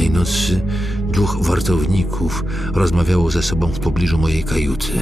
Pewnej nocy dwóch wartowników rozmawiało ze sobą w pobliżu mojej kajuty.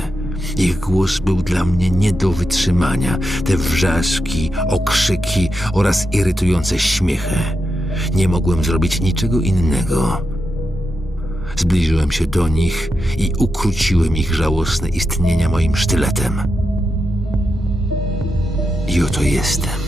Ich głos był dla mnie nie do wytrzymania. Te wrzaski, okrzyki oraz irytujące śmiechy. Nie mogłem zrobić niczego innego. Zbliżyłem się do nich i ukróciłem ich żałosne istnienia moim sztyletem. I oto jestem.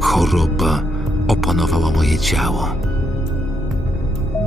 Choroba opanowała moje ciało.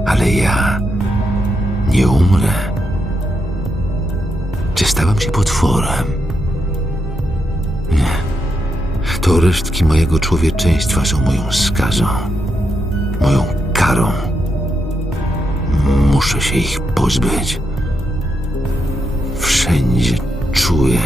Ale ja nie umrę. Czy stałem się potworem? Nie. To resztki mojego człowieczeństwa są moją skazą, moją karą. Muszę się ich pozbyć. Wszędzie czuję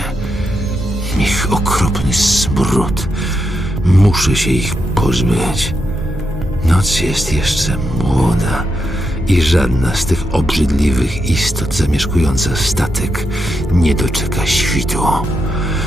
ich okropny smród. Muszę się ich pozbyć. Noc jest jeszcze młoda i żadna z tych obrzydliwych istot zamieszkująca statek nie doczeka świtu.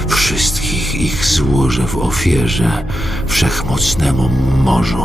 Wszystkich ich złożę w ofierze wszechmocnemu morzu.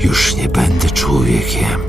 Już nie będę człowiekiem.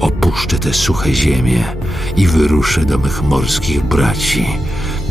Opuszczę te suche ziemie i wyruszę do mych morskich braci,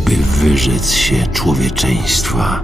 by wyrzec się człowieczeństwa.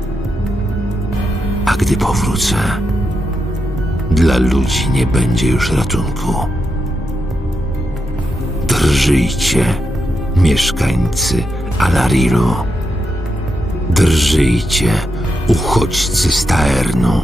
A gdy powrócę, dla ludzi nie będzie już ratunku. Drżyjcie, mieszkańcy Alarilu. Drżyjcie, uchodźcy z Taernu.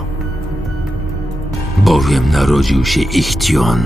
Bowiem narodził się Ichtion,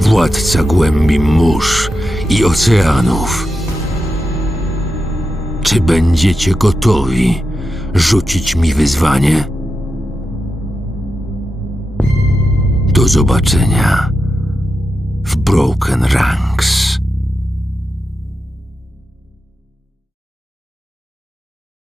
władca głębi mórz i oceanów. Czy będziecie gotowi rzucić mi wyzwanie? Zobaczenia w Broken Ranks.